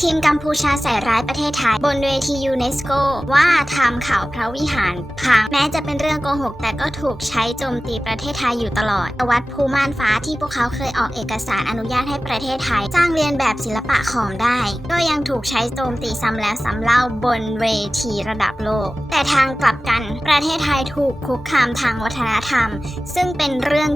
ทีมกัมพูชาใส่ร้ายประเทศไทย บนเวทียูเนสโกว่าทำข่าวพระวิหารพังแม้จะเป็นเรื่องโกหก แต่ก็ถูกใช้โจมตีประเทศไทยอยู่ตลอดวัดภูม่านฟ้าที่พวกเขาเคยออกเอกสารอนุญาตให้ประเทศไทยจ้างเรียนแบบศิลปะขอมได้ ก็ยังถูกใช้โจมตีซ้ำแล้วซ้ำเล่าบนเวทีระดับโลก แต่ทางกลับกันประเทศไทยถูกคุกคามทางวัฒนธรรม ซึ่งเป็นเรื่อง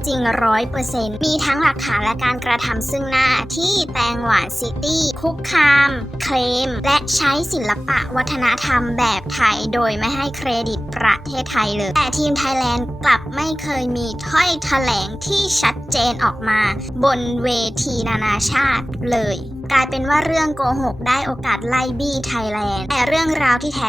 จริงร้อยเปอร์เซ็นต์มีทั้งหลักฐานและการกระทำซึ่งหน้าที่แตงหวานซิตี้คุกคามเคลม และใช้ศิลปะวัฒนธรรมแบบไทย โดยไม่ให้เครดิตประเทศไทยเลย แต่ทีมไทยแลนด์กลับไม่เคยมีถ้อยแถลงที่ชัดเจนออกมา บนเวทีนานาชาติเลย กลายเป็นว่าเรื่องโกหกได้โอกาสไล่บี้ไทยแลนด์ แต่เรื่องราวที่แท้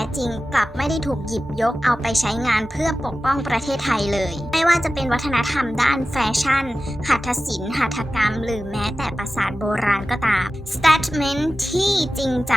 จริงกลับไม่ได้ถูกหยิบยกเอาไปใช้งานเพื่อปกป้องประเทศไทยเลย ไม่ว่าจะเป็นวัฒนธรรมด้านแฟชั่น หัตถศิลป์ หัตถกรรม หรือแม้แต่ปราสาทโบราณก็ตาม statement ที่จริงใจ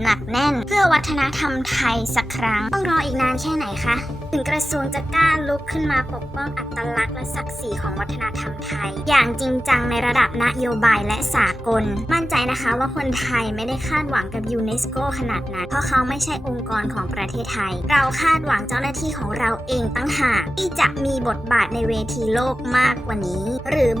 หนักแน่น เพื่อวัฒนธรรมไทยสักครั้ง ต้องรออีกนานแค่ไหนคะ ถึงกระทรวงจะกล้าลุกขึ้นมาปกป้องอัตลักษณ์และศักดิ์ศรีของวัฒนธรรมไทย อย่างจริงจังในระดับนโยบายและสากล มั่นใจนะคะว่าคนไทยไม่ได้คาดหวังกับยูเนสโกขนาดนั้น เพราะเขาไม่ใช่องค์กรของประเทศไทย เราคาดหวังเจ้าหน้าที่ของเราเองตั้งหากที่จะมีบทบาทในเวทีโลกมากกว่านี้ หรือเ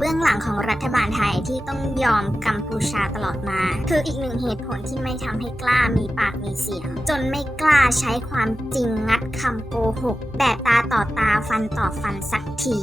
บื้องหลังของรัฐบาลไทยที่ต้องยอมกัมพูชาตลอดมา คืออีกหนึ่งเหตุผลที่ไม่ทำให้กล้ามีปากมีเสียง จนไม่กล้าใช้ความจริงงัดคำโกหกแบบตาต่อตาฟันต่อฟันสักที